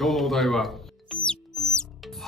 今日のお題は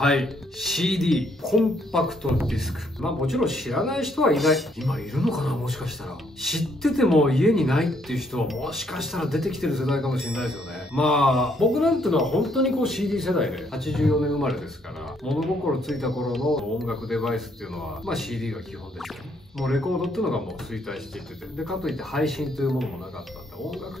はい。CD コンパクトディスク。まあもちろん知らない人はいない。今いるのかなもしかしたら。知ってても家にないっていう人はもしかしたら出てきてる世代かもしれないですよね。まあ僕なんてのは本当にこう CD 世代で84年生まれですから物心ついた頃の音楽デバイスっていうのはまあ CD が基本ですよね。もうレコードっていうのがもう衰退していっててでかといって配信というものもなかったんで音楽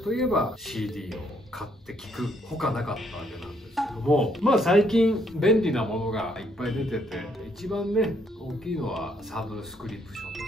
といえば CD を買って聴くほかなかったわけなんですけどもまあ最近便利なものものがいっぱい出てて一番ね大きいのはサブスクリプションです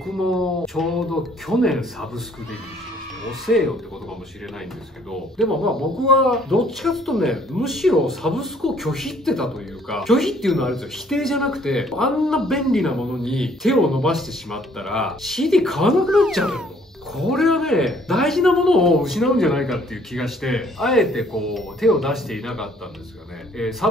か。僕もちょうど去年サブスクデビューしました遅えよってことかもしれないんですけどでもまあ僕はどっちかっていうとねむしろサブスクを拒否ってたというか拒否っていうのはあれですよ。否定じゃなくてあんな便利なものに手を伸ばしてしまったら CD 買わなくなっちゃうよ。これはね大事なものを失うんじゃないかっていう気がしてあえてこう手を出していなかったんですがね、えー、サ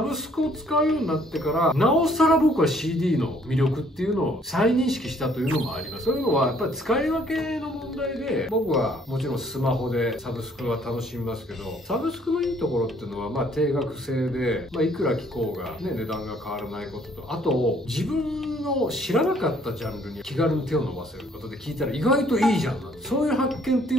ブスクを使うようになってからなおさら僕は CD の魅力っていうのを再認識したというのもあります。そういうのはやっぱり使い分けの問題で僕はもちろんスマホでサブスクは楽しみますけどサブスクのいいところっていうのはまあ定額制で、まあ、いくら聞こうが、ね、値段が変わらないこととあと自分の知らなかったジャンルに気軽に手を伸ばせることで聞いたら意外といいじゃんそういう発見ってい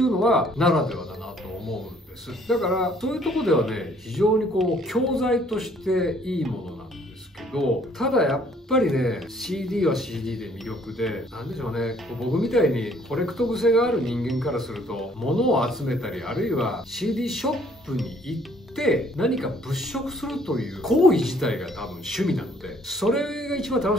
うのはならではだなと思うんです。だからそういうとこではね非常にこう教材としていいものなんですけどただやっぱりね CD は CD で魅力で何でしょうね僕みたいにコレクト癖がある人間からすると物を集めたりあるいは CD ショップに行ってっ何か物色するという行為自体が多分趣味なのでそれが一番楽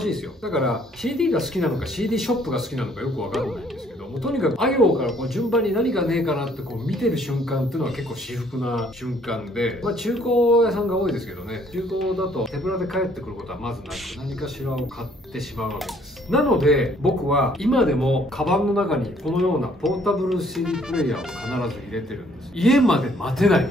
しいですよ。だから CD が好きなのか CD ショップが好きなのかよくわかんないんですけどもうとにかくあ行からこう順番に何かねえかなってこう見てる瞬間っていうのは結構至福な瞬間で、まあ、中古屋さんが多いですけどね中古だと手ぶらで帰ってくることはまずなく何かしらを買ってしまうわけです。なので僕は今でもカバンの中にこのようなポータブル CD プレイヤーを必ず入れてるんです。家まで待てない。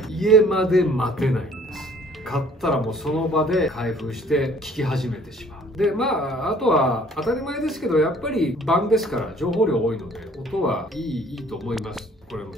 家まで待てないんです。買ったらもうその場で開封して聞き始めてしまう。でまああとは当たり前ですけどやっぱり晩ですから情報量多いので音はいいいいと思います。これも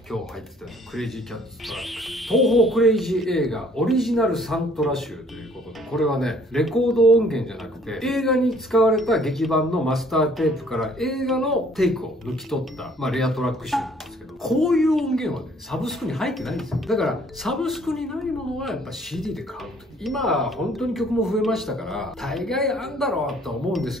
今日入ってたクレイジーキャッツトラック東宝クレイジー映画オリジナルサントラ集ということでこれはねレコード音源じゃなくて映画に使われた劇伴のマスターテープから映画のテイクを抜き取った、まあ、レアトラック集なんですこういう音源はねサブスクに入ってないんですよ。だからサブスクにないものはやっぱ CD で買うと。今本当に曲も増えましたから大概あんだろうと思うんです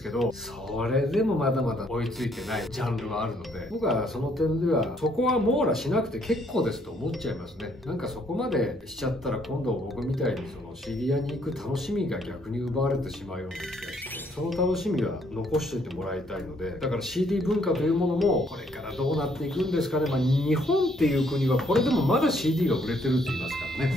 けどそれでもまだまだ追いついてないジャンルがあるので僕はその点ではそこは網羅しなくて結構ですと思っちゃいますね。なんかそこまでしちゃったら今度僕みたいにその CD 屋に行く楽しみが逆に奪われてしまうような気がして。その楽しみは残しててもらいたいのでだから CD 文化というものもこれからどうなっていくんですかね、まあ、日本っていう国はこれでもまだ CD が売れてるって言いますからね。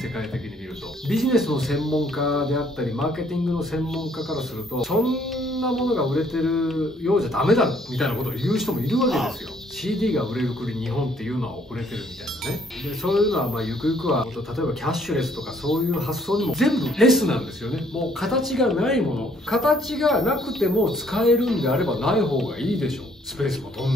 世界的に見ると。ビジネスの専門家であったりマーケティングの専門家からするとそんなものが売れてるようじゃダメだみたいなことを言う人もいるわけですよ CD が売れる国日本っていうのは遅れてるみたいなね。でそういうのはまあゆくゆくは例えばキャッシュレスとかそういう発想にも全部レスなんですよね。もう形がないもの。形がなくても使えるんであればない方がいいでしょ。うスペースも取ん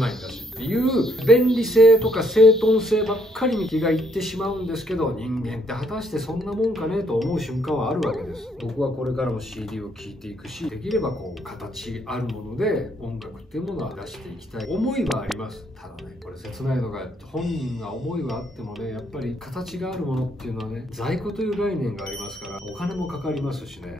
ないんだし。っていう便利性とか整頓性ばっかりに気がいってしまうんですけど人間って果たしてそんなもんかねと思う瞬間はあるわけです。僕はこれからも CD を聴いていくしできればこう形あるもので音楽っていうものは出していきたい。思いはあります。ただねこれ切ないのが本人が思いはあってもねやっぱり形があるものっていうのはね在庫という概念がありますからお金もかかりますしね。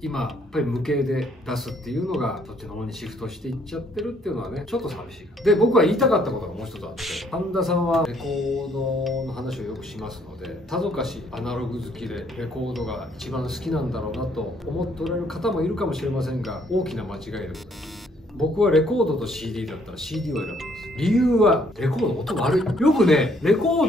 今やっぱり無形で出すっていうのがそっちの方にシフトしていっちゃってるっていうのはねちょっと寂しいで僕は言いたかったことがもう一つあって神田さんはレコードの話をよくしますのでさぞかしアナログ好きでレコードが一番好きなんだろうなと思っておられる方もいるかもしれませんが大きな間違いでございます。僕はレコードと CD だったら CD を選びます。理由はレコード音悪い。よくねレコー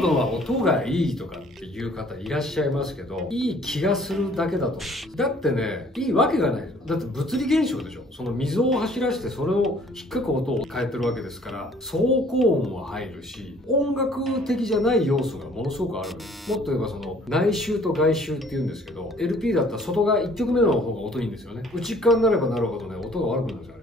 ドは音がいいとかっていう方いらっしゃいますけどいい気がするだけだとだってねいいわけがないだって物理現象でしょ。その溝を走らせてそれを引っかく音を変えてるわけですから走行音は入るし音楽的じゃない要素がものすごくある。もっと言えばその内周と外周っていうんですけど LP だったら外側1曲目の方が音いいんですよね。内側になればなるほどね音が悪くなるんですよ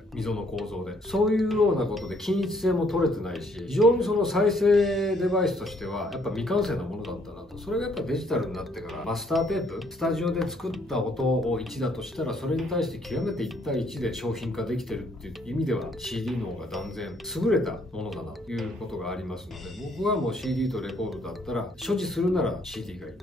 溝の構造で。そういうようなことで均一性も取れてないし非常にその再生デバイスとしてはやっぱ未完成なものだったなと。それがやっぱデジタルになってからマスターテープスタジオで作った音を1だとしたらそれに対して極めて1対1で商品化できてるっていう意味では CD の方が断然優れたものだなということがありますので僕はもう CD とレコードだったら所持するなら CD がいい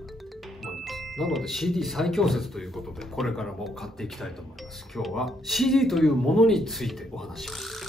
なので CD 最強説ということでこれからも買っていきたいと思います。今日は CD というものについてお話ししました